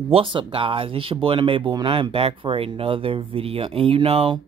What's up, guys? It's your boy, the Boom, and I am back for another video. And you know,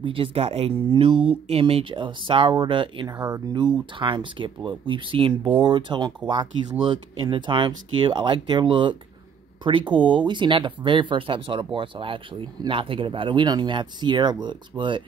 we just got a new image of Sarada in her new time skip look. We've seen Boruto and Kawaki's look in the time skip. I like their look. Pretty cool. We seen that the very first episode of Boruto, actually. Not thinking about it. We don't even have to see their looks. But,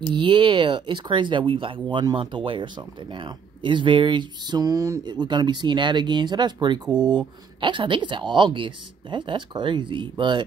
yeah, it's crazy that we like one month away or something now It's very soon. We're gonna be seeing that again, so that's pretty cool. Actually, I think it's in August. That's that's crazy, but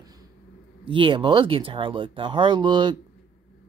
yeah. But let's get into her look. The her look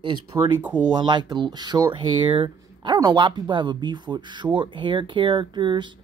is pretty cool. I like the short hair. I don't know why people have a beef with short hair characters.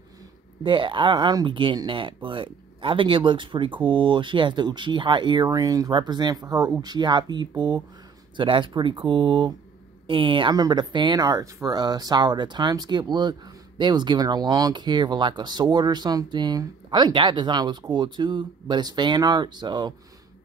That I, I don't be getting that, but I think it looks pretty cool. She has the Uchiha earrings, represent for her Uchiha people, so that's pretty cool. And I remember the fan arts for uh Sarada time skip look. They was giving her long hair with like a sword or something. I think that design was cool too, but it's fan art, so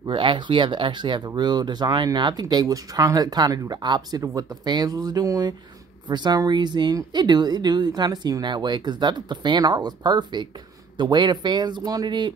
we're actually have the, actually have the real design now. I think they was trying to kind of do the opposite of what the fans was doing. For some reason, it do it do it kind of seem that way because I thought the fan art was perfect. The way the fans wanted it,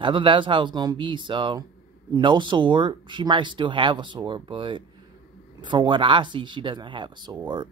I thought that's how it was gonna be. So, no sword. She might still have a sword, but for what I see, she doesn't have a sword.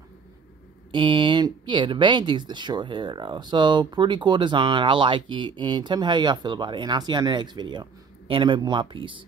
And yeah, the main thing is the short hair though. So pretty cool design. I like it. And tell me how y'all feel about it. And I'll see you on the next video. Anime my piece.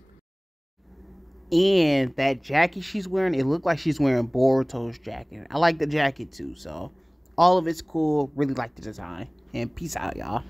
And that jacket she's wearing, it looked like she's wearing Boruto's jacket. I like the jacket too. So all of it's cool. Really like the design. And peace out, y'all.